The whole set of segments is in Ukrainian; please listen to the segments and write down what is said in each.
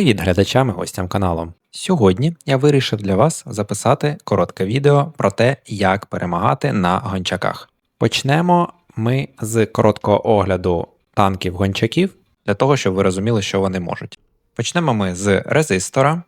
Привіт глядачам і гостям каналу. Сьогодні я вирішив для вас записати коротке відео про те, як перемагати на гончаках. Почнемо ми з короткого огляду танків гончаків для того, щоб ви розуміли, що вони можуть. Почнемо ми з резистора.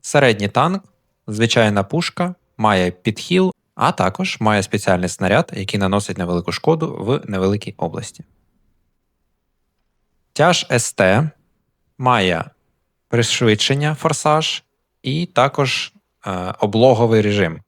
Середній танк, звичайна пушка, має підхіл, а також має спеціальний снаряд, який наносить невелику шкоду в невеликій області. Тяж СТ має пришвидшення форсаж і також е, облоговий режим.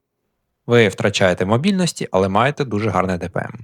Ви втрачаєте мобільності, але маєте дуже гарний ДПМ.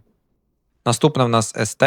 Наступна в нас СТ,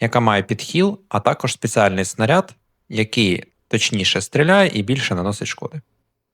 яка має підхіл, а також спеціальний снаряд, який точніше стріляє і більше наносить шкоди.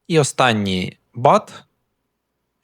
І останній бат,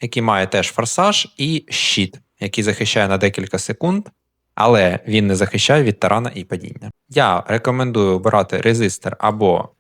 який має теж форсаж, і щит, який захищає на декілька секунд, але він не захищає від тарана і падіння. Я рекомендую обирати резистор або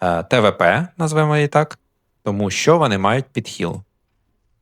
ТВП, назвемо її так, тому що вони мають підхіл.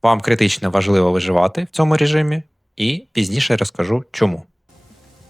Вам критично важливо виживати в цьому режимі, і пізніше розкажу чому.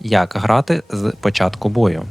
Як грати з початку бою.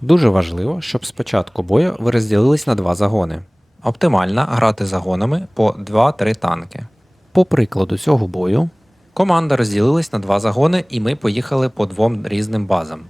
Дуже важливо, щоб з початку бою ви розділились на два загони. Оптимально грати загонами по 2-3 танки. По прикладу цього бою, команда розділилась на два загони, і ми поїхали по двом різним базам.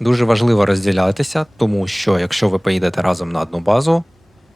Дуже важливо розділятися, тому що якщо ви поїдете разом на одну базу,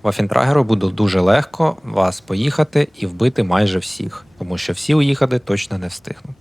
Вафінтрагеру буде дуже легко вас поїхати і вбити майже всіх, тому що всі уїхати точно не встигнуть.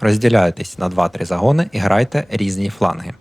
Розділяйтесь на 2-3 загони і грайте різні фланги.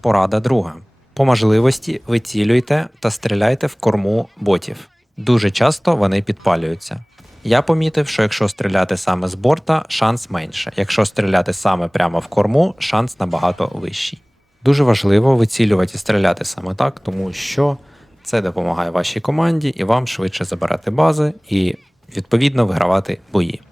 Порада друга. По можливості вицілюйте та стріляйте в корму ботів. Дуже часто вони підпалюються. Я помітив, що якщо стріляти саме з борта, шанс менше. Якщо стріляти саме прямо в корму, шанс набагато вищий. Дуже важливо вицілювати і стріляти саме так, тому що це допомагає вашій команді і вам швидше забирати бази і відповідно вигравати бої.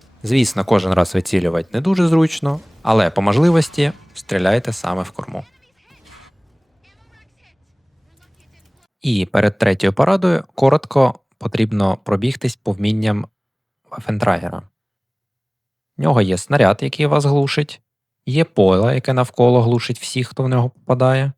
Звісно, кожен раз вицілювати не дуже зручно, але по можливості стріляйте саме в корму. І перед третьою порадою коротко потрібно пробігтись по вмінням Вафентрагера. В нього є снаряд, який вас глушить, є поле, яке навколо глушить всіх, хто в нього попадає,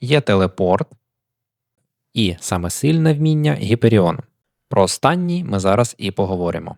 є телепорт, і саме сильне вміння Гіперіон. Про останній ми зараз і поговоримо.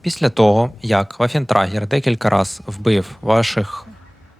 Після того, як Вафінтрагер декілька раз вбив ваших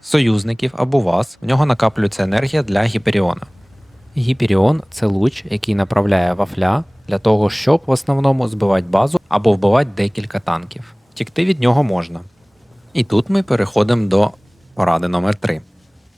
союзників або вас, в нього накаплюється енергія для Гіперіона. Гіперіон це луч, який направляє вафля для того, щоб в основному збивати базу або вбивати декілька танків. Втікти від нього можна. І тут ми переходимо до поради номер 3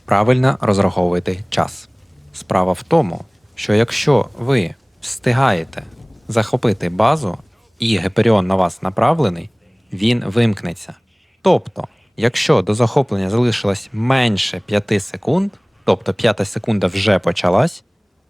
Правильно розраховуйте час. Справа в тому, що якщо ви встигаєте захопити базу і Гіперіон на вас направлений, він вимкнеться. Тобто, якщо до захоплення залишилось менше 5 секунд, тобто 5 секунда вже почалась,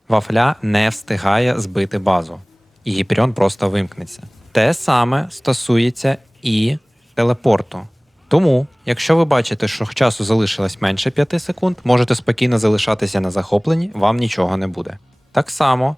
вафля не встигає збити базу, і Гіперіон просто вимкнеться. Те саме стосується і телепорту. Тому, якщо ви бачите, що часу залишилось менше 5 секунд, можете спокійно залишатися на захопленні, вам нічого не буде. Так само,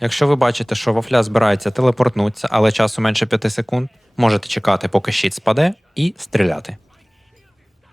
якщо ви бачите, що вафля збирається телепортнутися, але часу менше 5 секунд, можете чекати, поки щит спаде, і стріляти.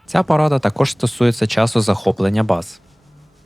Ця порада також стосується часу захоплення баз.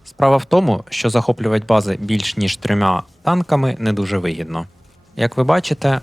Справа в тому, що захоплювати бази більш ніж трьома танками не дуже вигідно. Як ви бачите,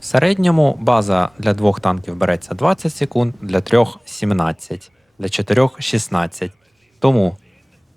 в середньому база для двох танків береться 20 секунд, для трьох 17, для чотирьох 16. Тому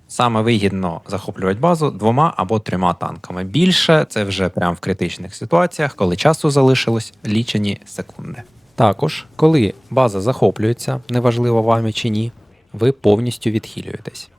саме вигідно захоплювати базу двома або трьома танками. Більше це вже прямо в критичних ситуаціях, коли часу залишилось лічені секунди. Також, коли база захоплюється, неважливо вами чи ні, ви повністю відхилюєтесь.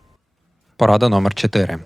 Порада номер 4.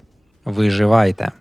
Виживайте.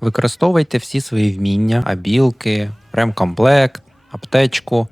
Використовуйте всі свої вміння, абілки, ремкомплект, аптечку.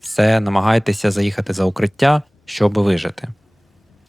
Все, намагайтеся заїхати за укриття, щоб вижити.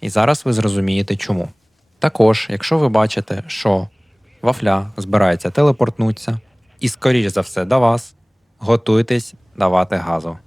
І зараз ви зрозумієте чому. Також, якщо ви бачите, що вафля збирається телепортнутися, і, скоріш за все, до вас, готуйтесь давати газу.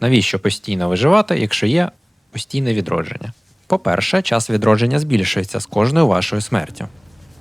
Навіщо постійно виживати, якщо є постійне відродження? По-перше, час відродження збільшується з кожною вашою смертю.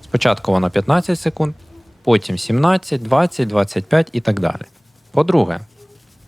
Спочатку воно 15 секунд, потім 17, 20, 25 і так далі. По-друге,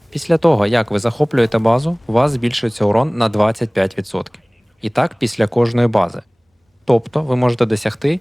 після того, як ви захоплюєте базу, у вас збільшується урон на 25%. І так після кожної бази. Тобто ви можете досягти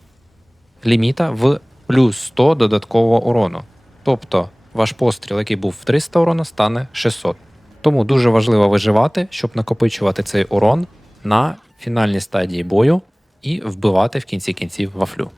ліміта в плюс 100 додаткового урону. Тобто ваш постріл, який був в 300 урону, стане 600. Тому дуже важливо виживати, щоб накопичувати цей урон на фінальній стадії бою і вбивати в кінці кінців вафлю.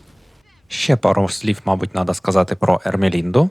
Ще пару слів, мабуть, треба сказати про Ермелінду.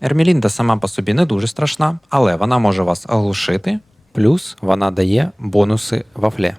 Ермелінда сама по собі не дуже страшна, але вона може вас оглушити, плюс вона дає бонуси вафлі.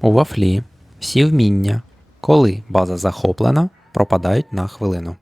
У вафлі всі вміння, коли база захоплена, пропадають на хвилину.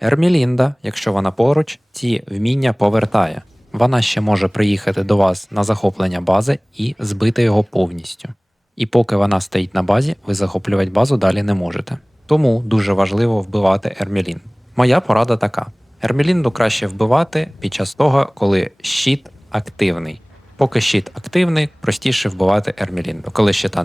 Ермелінда, якщо вона поруч, ці вміння повертає. Вона ще може приїхати до вас на захоплення бази і збити його повністю. І поки вона стоїть на базі, ви захоплювати базу далі не можете. Тому дуже важливо вбивати Ермелін. Моя порада така: Ермелінду краще вбивати під час того, коли щит активний. Поки щит активний, простіше вбивати Ермелінду. Коли щита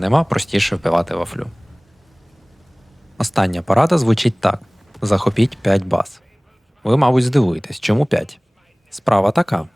нема, простіше вбивати вафлю. Остання порада звучить так: захопіть 5 баз. Ви, мабуть, здивуєтесь, чому 5? Справа така.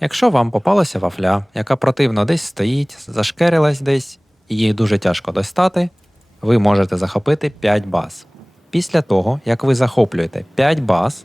Якщо вам попалася вафля, яка противно десь стоїть, зашкерилась десь, її дуже тяжко достати, ви можете захопити 5 баз. Після того, як ви захоплюєте 5 баз,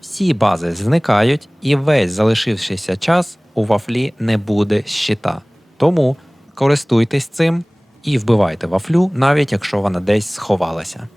всі бази зникають, і весь залишившийся час у вафлі не буде щита. Тому користуйтесь цим і вбивайте вафлю, навіть якщо вона десь сховалася.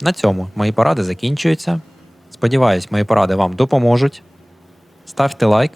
На цьому мої поради закінчуються. Сподіваюсь, мої поради вам допоможуть. Ставте лайк,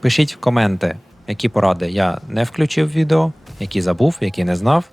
пишіть в коменти, які поради я не включив в відео, які забув, які не знав.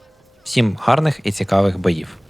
Всім гарних і цікавих боїв!